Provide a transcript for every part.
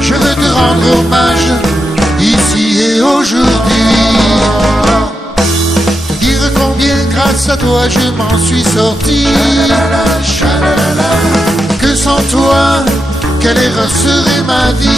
Je veux te rendre hommage ici et aujourd'hui. Dire combien grâce à toi je m'en suis sorti. Que sans toi, quelle erreur serait ma vie.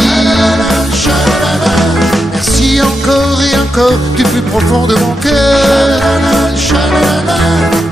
Merci encore et encore du plus profond de mon cœur.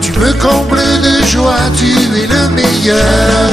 Tu me combles de joie, tu es le meilleur.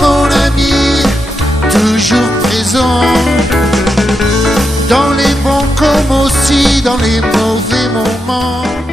mon ami, toujours présent. Dans les bons comme aussi dans les mauvais moments.